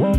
Whoa,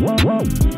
whoa, whoa.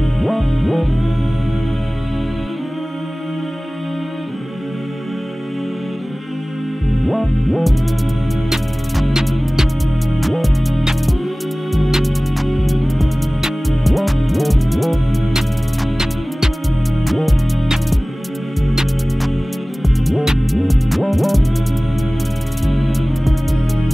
Whoa, whoa.